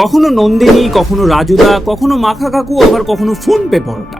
কখনো নন্দিনী, কখনো রাজুদা, কখনো মাখা কাকু, আবার কখনো ফোন পে পরোটা।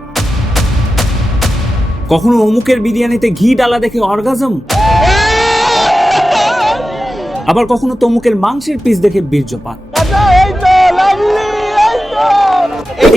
কখনো অমুকের বিরিয়ানিতে ঘি ডালা দেখে অর্গাজম? আবার কখনো তমুকের মাংসের পিস দেখে বীর্যপাত?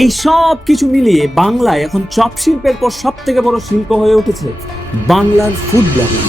এই সব কিছু মিলিয়ে বাংলায় এখন চপ শিল্পের পর সব থেকে বড় শিল্প হয়ে উঠেছে বাংলার ফুড ব্লগিং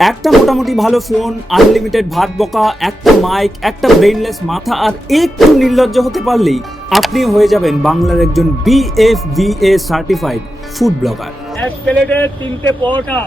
একটা মোটামুটি ভালো ফোন আনলিমিটেড ভাত বকা একটা মাইক একটা ব্রেনলেস মাথা আর একটু নির্লজ্জ হতে পারলেই আপনি হয়ে যাবেন বাংলার একজন বিএফভিএ সার্টিফাইড ফুড ব্লগার এক প্লেটে তিনটে পরোটা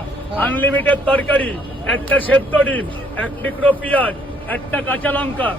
আনলিমিটেড তরকারি একটা সেদ্ধ ডিম এক টুকরো পেঁয়াজ একটা কাঁচা লঙ্কা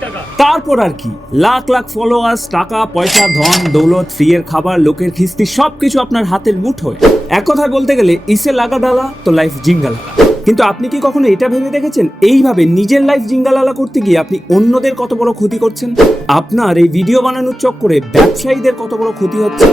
টাকা। তারপর আর কি লাখ লাখ ফলোয়ার্স টাকা পয়সা ধন দৌলত ফ্রিয়ের খাবার লোকের খিস্তি সবকিছু আপনার হাতের মুঠোয়। এক কথায় বলতে গেলে ইসে লাগা ডালা তো লাইফ জিঙ্গালালা কিন্তু আপনি কি কখনো এটা ভেবে দেখেছেন? এইভাবে নিজের লাইফ জিঙ্গালালা করতে গিয়ে আপনি অন্যদের কত বড় ক্ষতি করছেন? আপনার এই ভিডিও বানানোর চক্করে ব্যবসায়ীদের কত বড় ক্ষতি হচ্ছে?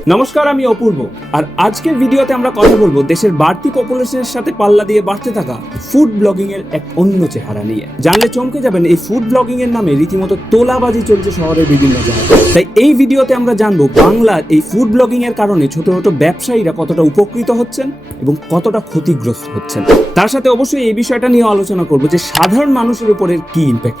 নমস্কার আমি অপূর্ব। আর আজকের ভিডিওতে আমরা কথা বলব দেশের বাড়তি পপুলেশনের সাথে পাল্লা দিয়ে বাড়তে থাকা ফুড ব্লগিং এর এক অন্য চেহারা নিয়ে। জানলে চমকে যাবেন এই ফুড ব্লগিং এর নামে রীতিমতো তোলাবাজি চলছে শহরের বিভিন্ন জায়গায়। তাই এই ভিডিওতে আমরা জানব বাংলার এই ফুড ব্লগিং এর কারণে ছোট ছোট ব্যবসায়ীরা কতটা উপকৃত হচ্ছেন এবং কতটা ক্ষতিগ্রস্ত হচ্ছেন। তার সাথে অবশ্যই এই বিষয়টা নিয়ে আলোচনা করব যে সাধারণ মানুষের উপরে কি ইম্প্যাক্ট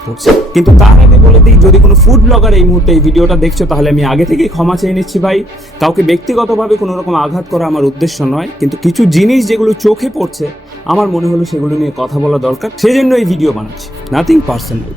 পড়ছে। কিন্তু তার আগে বলে দিই, যদি কোনো ফুড ব্লগার এই মুহূর্তে এই ভিডিওটা দেখছ, তাহলে আমি আগে থেকেই ক্ষমা চেয়ে নিচ্ছি ভাই। কাউকে ব্যক্তিগতভাবে কোনো রকম আঘাত করা আমার উদ্দেশ্য নয়, কিন্তু কিছু জিনিস যেগুলো চোখে পড়ছে, আমার মনে হলো সেগুলো নিয়ে কথা বলা দরকার। সেই জন্য এই ভিডিও বানাচ্ছি। নাথিং পার্সোনাল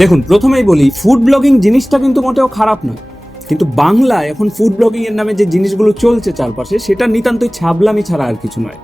দেখুন, প্রথমেই বলি ফুড ব্লগিং জিনিসটা কিন্তু মোটেও খারাপ নয়। কিন্তু বাংলায় এখন ফুড ব্লগিং এর নামে যে জিনিসগুলো চলছে চারপাশে, সেটা নিতান্তই ছাবলামি ছাড়া আর কিছু নয়।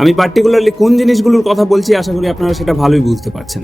আমি পার্টিকুলারলি কোন জিনিসগুলোর কথা বলছি আশা করি আপনারা সেটা ভালোই বুঝতে পারছেন।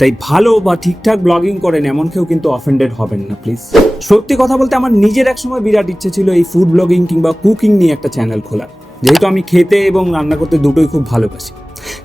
তাই ভালো বা ঠিকঠাক ব্লগিং করেন এমন কেউ কিন্তু অফেন্ডেড হবেন না প্লিজ সত্যি কথা বলতে আমার নিজের এক সময় বিরাট ইচ্ছে ছিল এই ফুড ব্লগিং কিংবা কুকিং নিয়ে একটা চ্যানেল খোলার। যেহেতু আমি খেতে এবং রান্না করতে দুটোই খুব ভালোবাসি।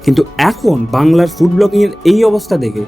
কিন্তু এখন বাংলার ফুড ব্লগিং এর এই অবস্থা দেখে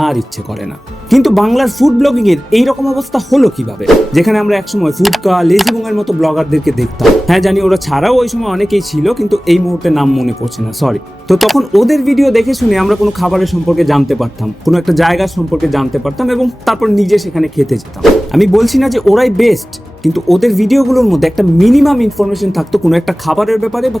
আর ইচ্ছে করে না। কিন্তু বাংলার ফুড ব্লগিং এর এইরকম অবস্থা হলো কীভাবে? যেখানে আমরা একসময় ফুডকা লেজিবুঙের মতো ব্লগারদেরকে দেখতাম। হ্যাঁ জানি ওরা ছাড়াও ওই সময় অনেকেই ছিল, কিন্তু এই মুহূর্তে নাম মনে পড়ছে না সরি তো তখন ওদের ভিডিও দেখে শুনে আমরা কোনো খাবারের সম্পর্কে জানতে পারতাম, কোনো একটা জায়গার সম্পর্কে জানতে পারতাম এবং তারপর নিজে সেখানে খেতে যেতাম। আমি বলছি না যে ওরাই বেস্ট কিন্তু ওদের ভিডিওগুলোর মধ্যে একটা মিনিমাম ইনফরমেশন থাকতো কোনো একটা খাবারের ব্যাপারে বা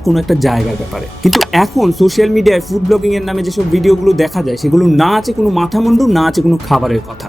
কোনো একটা জায়গার ব্যাপারে। কিন্তু এখন সোশ্যাল মিডিয়ায় ফুড ব্লগিং এর নামে যেসব ভিডিওগুলো দেখা যায়, সেগুলো না আছে কোনো মাথামুন্ডু, না আছে কোনো খাবারের কথা।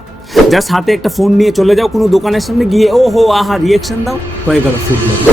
জাস্ট হাতে একটা ফোন নিয়ে চলে যাও কোনো দোকানের সামনে, গিয়ে ও হো আহা রিয়েকশন দাও। হয়ে গেল ফুড ব্লগিং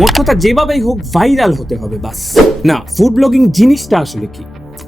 মোট কথা যেভাবেই হোক ভাইরাল হতে হবে বাস। না ফুড ব্লগিং জিনিসটা আসলে কি?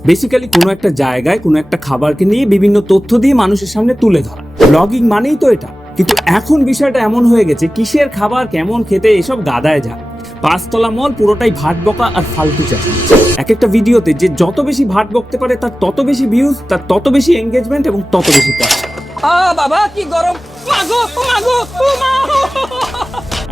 বেসিক্যালি কোনো একটা জায়গায় কোনো একটা খাবারকে নিয়ে বিভিন্ন তথ্য দিয়ে মানুষের সামনে তুলে ধরা। ব্লগিং মানেই তো এটা। কিন্তু এখন বিষয়টা এমন হয়ে গেছে কিসের খাবার কেমন খেতে এসব গাদায় যায়। পাঁচতলা মল পুরোটাই ভাট বকা আর ফালতু চাষি এক একটা ভিডিওতে যে যত বেশি ভাট বকতে পারে তার তত বেশি ভিউজ তার তত বেশি এঙ্গেজমেন্ট এবং তত বেশি পয়সা আ বাবা কি গরম! মাগো মাগো ও মা!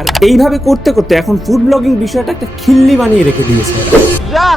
আর এইভাবে করতে করতে এখন ফুড ব্লগিং বিষয়টা একটা খিল্লি বানিয়ে রেখে দিয়েছে যা!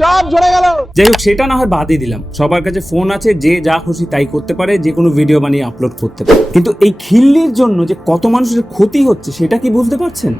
সব ঝরে গেল। যাই হোক, সেটা না হয় বাদই দিলাম। সবার কাছে ফোন আছে, যে যা খুশি তাই করতে পারে, যে কোনো ভিডিও বানিয়ে আপলোড করতে পারে। কিন্তু এই খিল্লির জন্য যে কত মানুষের ক্ষতি হচ্ছে, সেটা কি বুঝতে পারছেন?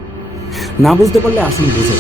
না বুঝতে পারলে আসুন বুঝে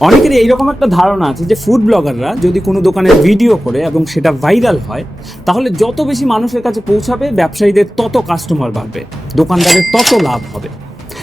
অনেকেরই এইরকম একটা ধারণা আছে যে ফুড ব্লগাররা যদি কোনো দোকানের ভিডিও করে এবং সেটা ভাইরাল হয়, তাহলে যত বেশি মানুষের কাছে পৌঁছাবে, ব্যবসায়ীদের তত কাস্টমার বাড়বে, দোকানদারের তত লাভ হবে।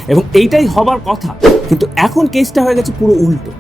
এবং এইটাই হবার কথা। কিন্তু এখন কেসটা হয়ে গেছে পুরো উল্টো।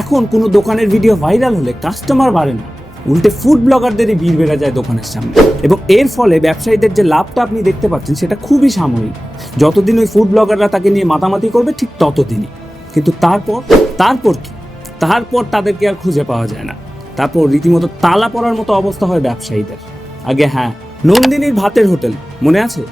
এখন কোনো দোকানের ভিডিও ভাইরাল হলে কাস্টমার বাড়ে না। উল্টে ফুড ব্লগারদেরই ভিড় বেড়ে যায় দোকানের সামনে। এবং এর ফলে ব্যবসায়ীদের যে লাভটা আপনি দেখতে পাচ্ছেন, সেটা খুবই সাময়িক। যতদিন ওই ফুড ব্লগাররা তাকে নিয়ে মাতামাতি করবে, ঠিক ততদিনই। কিন্তু তারপর তারপর কি? তারপর তাদেরকে আর খুঁজে পাওয়া যায় না। তারপর রীতিমতো তালা পড়ার মতো অবস্থা হয় ব্যবসায়ীদের। আগে হ্যাঁ নন্দিনীর ভাতের হোটেল, মনে আছে?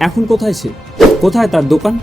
এখন কোথায় সে? কোথায় তার দোকান?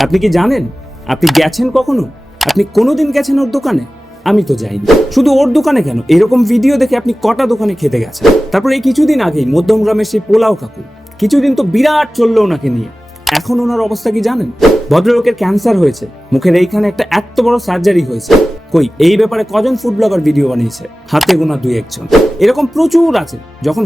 আপনি কি জানেন? আপনি গেছেন কখনো? আপনি কোনোদিন গেছেন ওর দোকানে? আমি তো যাইনি। শুধু ওর দোকানে কেন? এরকম ভিডিও দেখে আপনি কটা দোকানে খেতে গেছেন? তারপর এই কিছুদিন আগেই মধ্যমগ্রামের সেই পোলাও কাকু, কিছুদিন তো বিরাট চলল ওনাকে নিয়ে। এখন ওনার অবস্থা কি জানেন? ভদ্রলোকের ক্যান্সার হয়েছে, মুখের এইখানে একটা এত বড় সার্জারি হয়েছে। কই, এই ব্যাপারে কজন ফুড ব্লগার ভিডিও বানিয়েছে? হাতে গোনা দুই একজন। এরকম প্রচুর আছে। যখন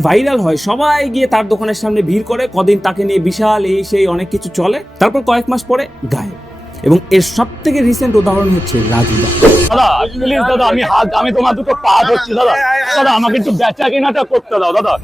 ভাইরাল হয়, সবাই গিয়ে তার দোকানের সামনে ভিড় করে, কদিন তাকে নিয়ে বিশাল এই সেই অনেক কিছু চলে। তারপর কয়েক মাস পরে গায়েব। এবং এর সব থেকে রিসেন্ট উদাহরণ হচ্ছে রাজুদা দাদা প্লিজ দাদা আমি হাত আমি তোমার দুটো পা ধরছি দাদা। দাদা আমাকে একটু বেচা কেনাটা করতে দাও দাদা।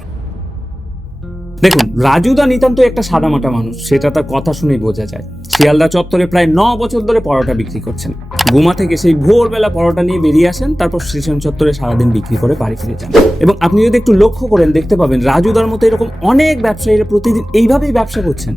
দেখুন রাজুদা নিতান্ত একটা সাদামাটা মানুষ সেটা তার কথা শুনেই বোঝা যায়। শিয়ালদা চত্বরে প্রায় ন বছর ধরে পরোটা বিক্রি করছেন। গুমা থেকে সেই ভোরবেলা পরোটা নিয়ে বেরিয়ে আসেন তারপর স্টেশন চত্বরে সারাদিন বিক্রি করে বাড়ি ফিরে যান। এবং আপনি যদি একটু লক্ষ্য করেন দেখতে পাবেন রাজুদার মতো এরকম অনেক ব্যবসায়ীরা প্রতিদিন এইভাবেই ব্যবসা করছেন।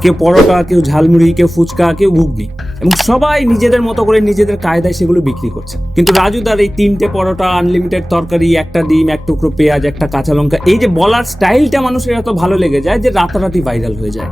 কেউ পরোটা, কেউ ঝালমুড়ি, কেউ ফুচকা, কেউ ঘুগনি। এবং সবাই নিজেদের মতো করে নিজেদের কায়দায় সেগুলো বিক্রি করছে। কিন্তু রাজু রাজুদার এই তিনটে পরোটা আনলিমিটেড তরকারি, একটা ডিম, এক টুকরো পেঁয়াজ, একটা কাঁচা লঙ্কা, এই যে বলার স্টাইলটা মানুষের এত ভালো লেগে যায় যে রাতারাতি ভাইরাল হয়ে যায়।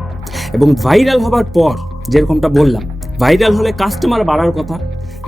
এবং ভাইরাল হবার পর, যেরকমটা বললাম ভাইরাল হলে কাস্টমার বাড়ার কথা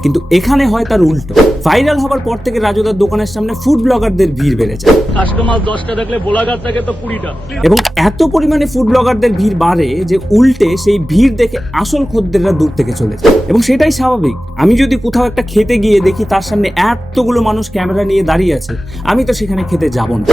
কিন্তু এখানে হয় তার উল্টো। ভাইরাল হবার পর থেকে রাজুদার দোকানের সামনে ফুড ব্লগারদের ভিড় বেড়ে যায় কাস্টমার দশটা দেখলে বোলাঘাট থেকে তো কুড়িটা এবং এত পরিমাণে ফুড ব্লগারদের ভিড় বাড়ে যে উল্টে সেই ভিড় দেখে আসল খদ্দেররা দূর থেকে চলে যায়। এবং সেটাই স্বাভাবিক। আমি যদি কোথাও একটা খেতে গিয়ে দেখি তার সামনে এতগুলো মানুষ ক্যামেরা নিয়ে দাঁড়িয়ে আছে আমি তো সেখানে খেতে যাব না?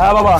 হ্যাঁ বাবা।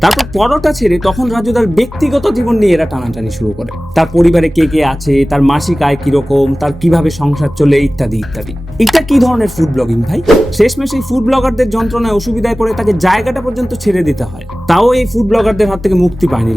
তারপর পরোটা ছেড়ে তখন রাজুদার ব্যক্তিগত জীবন নিয়ে এরা টানাটানি শুরু করে। তার পরিবারে কে কে আছে, তার মাসিক আয় কীরকম, তার কীভাবে সংসার চলে ইত্যাদি ইত্যাদি। এটা কি ধরনের ফুড ব্লগিং ভাই? শেষমেশ এই ফুড ব্লগারদের যন্ত্রণায় অসুবিধায় পড়ে তাকে জায়গাটা পর্যন্ত ছেড়ে দিতে হয়। তাও এই ফুড ব্লগারদের হাত থেকে মুক্তি পায়নি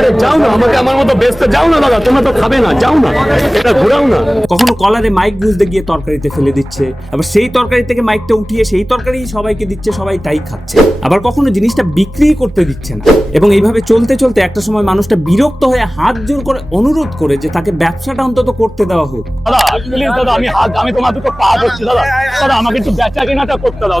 আরে যাও না আমাকে আমার মতো ব্যস্ত যাও না দাদা তোমরা তো খাবে না যাও না এটা ঘোরাও না। কখনো কলারে মাইক গুজতে গিয়ে তরকারিতে ফেলে দিচ্ছে আবার সেই তরকারি থেকে মাইকটা উঠিয়ে সেই তরকারি সবাইকে দিচ্ছে সবাই তাই খাচ্ছে। আবার কখনো জিনিসটা বিক্রি করতে দিচ্ছে না এবং এইভাবে চলতে চলতে একটা সময় মানুষটা বিরক্ত হয়ে হাত জোর করে অনুরোধ করে যে তাকে ব্যবসাটা অন্তত করতে দেওয়া হোক। দাদা প্লিজ দাদা আমি হাত আমি তোমার দুটো পা ধরছি দাদা। দাদা আমাকে একটু বেচা কেনাটা করতে দাও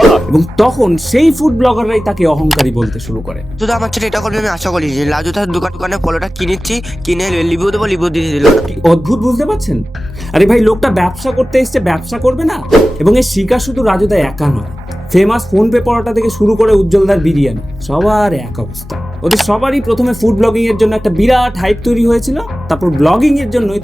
দাদা। এবং তখন সেই ফুড ব্লগাররাই তাকে অহংকারী বলতে শুরু করে। শুধু আমার ছেলে এটা করবে, আমি আশা করি। যে লাজু তার দোকান দোকানে ফলোটা কিনেছি কিনে লিবু দেবো লিবু দিয়ে দিল। অদ্ভুত, বুঝতে পারছেন? আরে ভাই, লোকটা ব্যবসা করতে এসছে, ব্যবসা করবে না? এবং এর শিকার শুধু রাজুদা একা নয়। ফেমাস ফোন পে পরোটা থেকে শুরু করে উজ্জ্বলদার বিরিয়ানি, সবার এক অবস্থা। ওদের সবারই প্রথমে ফুড ব্লগিং এর জন্য একটা বিরাট হাইপ তৈরি হয়েছিল, তারপর ব্লগিং এর জন্যই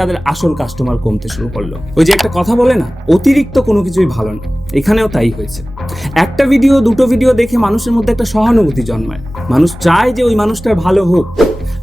তাদের আসল কাস্টমার কমতে শুরু করল। ওই যে একটা কথা বলে না, অতিরিক্ত কোনো কিছুই ভালো না। এখানেও তাই হয়েছে। একটা ভিডিও দুটো ভিডিও দেখে মানুষের মধ্যে একটা সহানুভূতি জন্মায়। মানুষ চায় যে ওই মানুষটার ভালো হোক,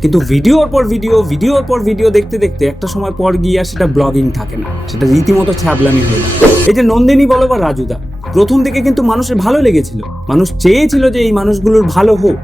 কিন্তু ভিডিওর পর ভিডিও ভিডিওর পর ভিডিও দেখতে দেখতে একটা সময় পর গিয়ে আর সেটা ব্লগিং থাকে না। সেটা রীতিমতো ছ্যাবলামি হয়ে যায়। এই যে নন্দিনী বলো বা রাজুদা, প্রথম দিকে কিন্তু মানুষের ভালো লেগেছিল। মানুষ চেয়েছিল যে এই মানুষগুলোর ভালো হোক।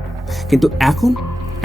কিন্তু এখন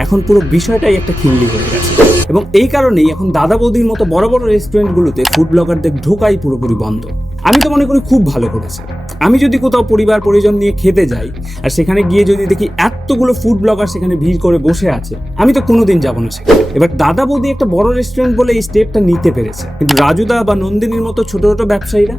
এখন পুরো বিষয়টাই একটা খিল্লি হয়ে গেছে। এবং এই কারণেই এখন দাদা বৌদির মতো বড় বড় রেস্টুরেন্টগুলোতে ফুড ব্লগারদের ঢোকাই পুরোপুরি বন্ধ। আমি তো মনে করি খুব ভালো করেছে। আমি যদি কোথাও পরিবার, পরিজন নিয়ে খেতে যাই, আর সেখানে গিয়ে যদি দেখি এতগুলো ফুড ব্লগার সেখানে ভিড় করে বসে আছে, আমি তো কোনোদিন যাব না সেখানে। এবার দাদা বৌদি একটা বড় রেস্টুরেন্ট বলে এই স্টেপটা নিতে পেরেছে। কিন্তু রাজুদা বা নন্দিনীর মতো ছোট ছোট ব্যবসায়ীরা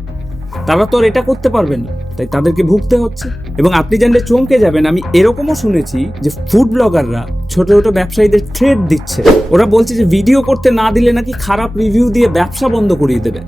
তারা তো আর এটা করতে পারবেন না। তাই তাদেরকে ভুগতে হচ্ছে। এবং আপনি জানলে চমকে যাবেন, আমি এরকমও শুনেছি যে ফুড ব্লগাররা ছোট ছোট ব্যবসায়ীদের থ্রেড দিচ্ছে। ওরা বলছে যে ভিডিও করতে না দিলে নাকি খারাপ রিভিউ দিয়ে ব্যবসা বন্ধ করিয়ে দেবে।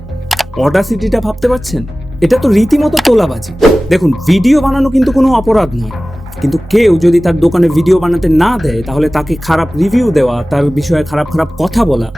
অডাসিটিটা ভাবতে পারছেন? এটা তো রীতিমতো তোলাবাজি। দেখুন ভিডিও বানানো কিন্তু কোনো অপরাধ নয়। কিন্তু কেউ যদি তার দোকানে ভিডিও বানাতে না দেয়, তাহলে তাকে খারাপ রিভিউ দেওয়া, তার বিষয়ে খারাপ খারাপ কথা বলা,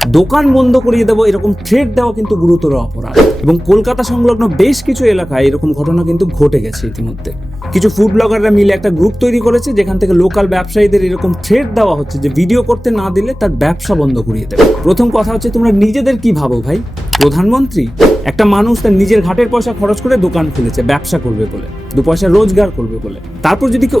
দোকান বন্ধ করিয়ে দেবো এরকম থ্রেড দেওয়া কিন্তু গুরুতর অপরাধ। এবং কলকাতা সংলগ্ন বেশ কিছু এলাকায় এরকম ঘটনা কিন্তু ঘটে গেছে ইতিমধ্যে। কিছু ফুড ব্লগাররা মিলে একটা গ্রুপ তৈরি করেছে, যেখান থেকে লোকাল ব্যবসায়ীদের এরকম থ্রেড দেওয়া হচ্ছে যে ভিডিও করতে না দিলে তার ব্যবসা বন্ধ করিয়ে দেবে। প্রথম কথা হচ্ছে, তোমরা নিজেদের কি ভাবো ভাই? প্রধানমন্ত্রী? একটা মানুষ তার নিজের ঘাটের পয়সা খরচ করে দোকান খুলেছে, ব্যবসা করবে বলে। দু পয়সা রোজগার করবে বলে। তারপর যদি কেউ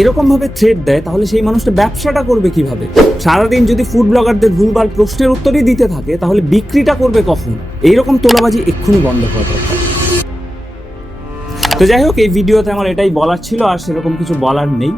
এরকম ভাবে থ্রেড দেয়, তাহলে সেই মানুষটা ব্যবসাটা করবে কীভাবে? সারাদিন যদি ফুড ব্লগারদের ভুলভাল প্রশ্নের উত্তরই দিতে থাকে, তাহলে বিক্রিটা করবে কখন? এইরকম তোলাবাজি এক্ষুনি বন্ধ হওয়া দরকার। তো যাই হোক, এই ভিডিওতে আমার এটাই বলার ছিল, আর সেরকম কিছু বলার নেই।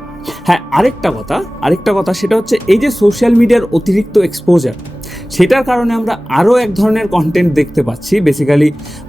হ্যাঁ আরেকটা কথা আরেকটা কথা, সেটা হচ্ছে এই যে সোশ্যাল মিডিয়ার অতিরিক্ত এক্সপোজার সেটার কারণে আমরা আরও এক ধরনের কন্টেন্ট দেখতে পাচ্ছি। বেসিক্যালি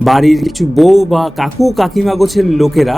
বাড়ির কিছু বউ বা কাকু, কাকিমা গোছের লোকেরা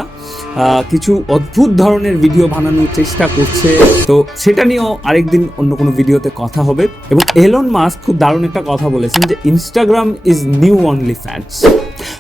কিছু অদ্ভুত ধরনের ভিডিও বানানোর চেষ্টা করছে। তো সেটা নিয়েও আরেকদিন অন্য কোনো ভিডিওতে কথা হবে। এবং এলন মাস্ক খুব দারুণ একটা কথা বলেছেন যে Instagram is new only fans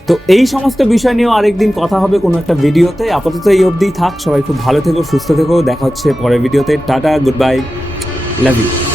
তো এই সমস্ত বিষয় নিয়েও আরেকদিন কথা হবে কোনো একটা ভিডিওতে আপাতত এই অবধিই থাক। সবাই খুব ভালো থেকো, সুস্থ থেকো। দেখা হচ্ছে পরের ভিডিওতে tata good bye love you